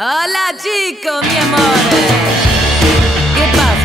Hola chicos, mi amor. ¿Qué pasa?